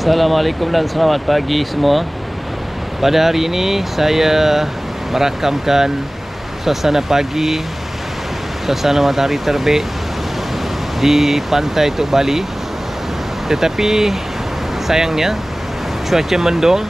Assalamualaikum dan selamat pagi semua. Pada hari ini saya merakamkan suasana pagi Suasana matahari terbit di pantai Tuk Bali. Tetapi sayangnya cuaca mendung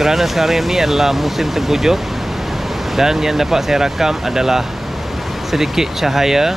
Kerana sekarang ini adalah musim tengkujuh Dan yang dapat saya rakam adalah sedikit cahaya.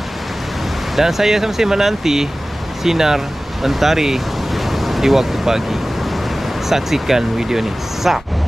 Dan saya masih menanti sinar mentari di waktu pagi. Saksikan video ni. Sap.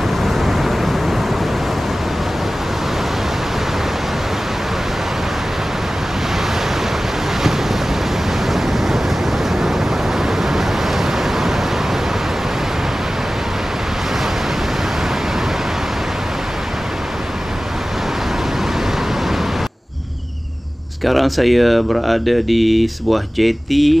Sekarang saya berada di sebuah jeti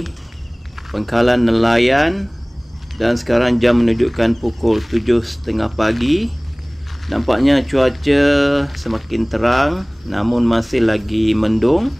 pengkalan nelayan dan sekarang jam menunjukkan pukul 7.30 pagi. Nampaknya cuaca semakin terang namun masih lagi mendung.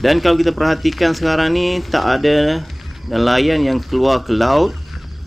Dan kalau kita perhatikan sekarang ni tak ada nelayan yang keluar ke laut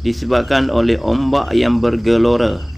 disebabkan oleh ombak yang bergelora.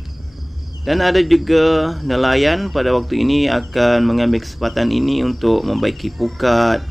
Dan ada juga nelayan pada waktu ini akan mengambil kesempatan ini untuk membaiki pukat,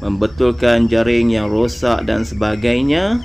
membetulkan jaring yang rosak dan sebagainya.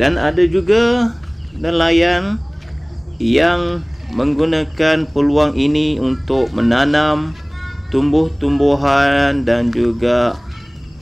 Dan ada juga nelayan yang menggunakan peluang ini untuk menanam tumbuh-tumbuhan dan juga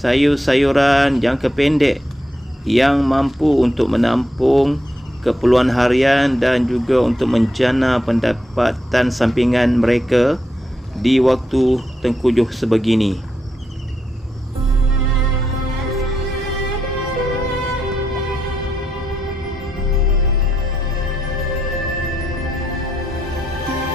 sayur-sayuran jangka pendek yang mampu untuk menampung keperluan harian dan juga untuk menjana pendapatan sampingan mereka di waktu tengkujuh sebegini.